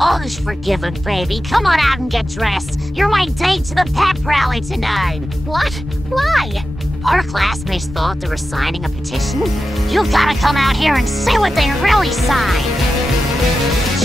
All's forgiven, baby. Come on out and get dressed. You're my date to the pep rally tonight. What? Why? Our classmates thought they were signing a petition. You gotta come out here and see what they really signed.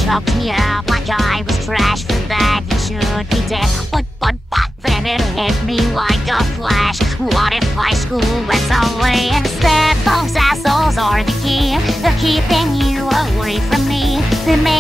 Choked me out like I was trash for that. You should be dead. But, but, but, then it hit me like a flash. What if high school went away instead? Those assholes are the key. They're keeping you away from me.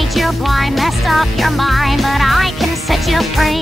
They made you blind, messed up your mind, but I can set you free.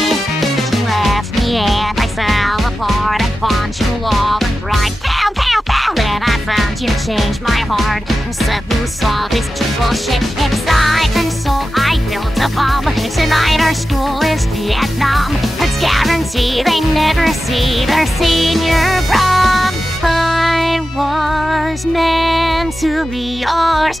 You left me and fell apart. I punched you all and cried, pow, pow, pow. Then I found you changed my heart and said, who saw this bullshit inside? And so I built a bomb. Tonight our school is Vietnam. It's guaranteed they never see their senior prom. I was meant to be yours.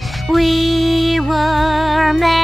We were meant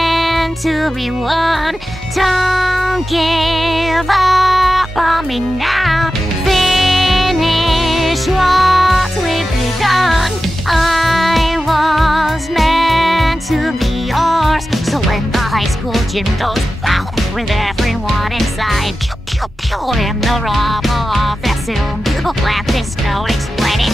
to be one. Don't give up on me now. Finish what we've begun. I was meant to be yours. So when the high school gym goes wow, with everyone inside, pew pew pew in the rubble of the Zoom, let this note explaining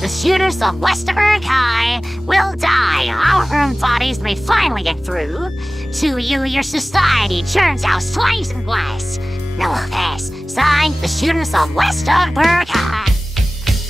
the shooters of Westerberg High, will die. Our bodies may finally get through. To you, your society churns out slaves and glass. No offense. Signed, the shooters of Westerberg High.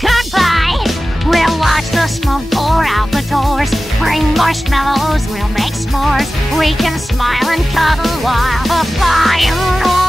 Goodbye. We'll watch the smoke pour out the doors. Bring marshmallows, we'll make s'mores. We can smile and cuddle while the fire roars.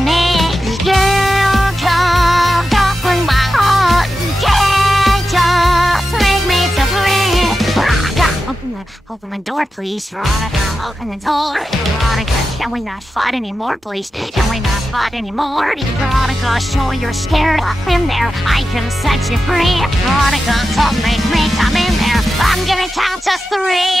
Open the door, please. Veronica, open the door. Veronica, can we not fight anymore, please? Can we not fight anymore? Veronica, show you're scared. In there, I can set you free. Veronica, come make me come in there. I'm gonna count to three.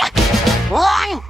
One,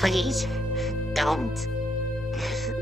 Please, don't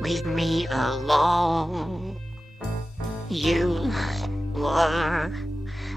leave me alone. You were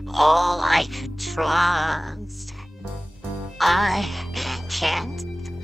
all I could trust. I can't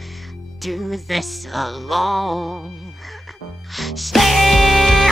do this alone. Stay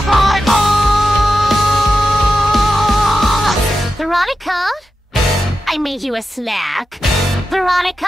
if I fall. Veronica? I made you a snack. Veronica?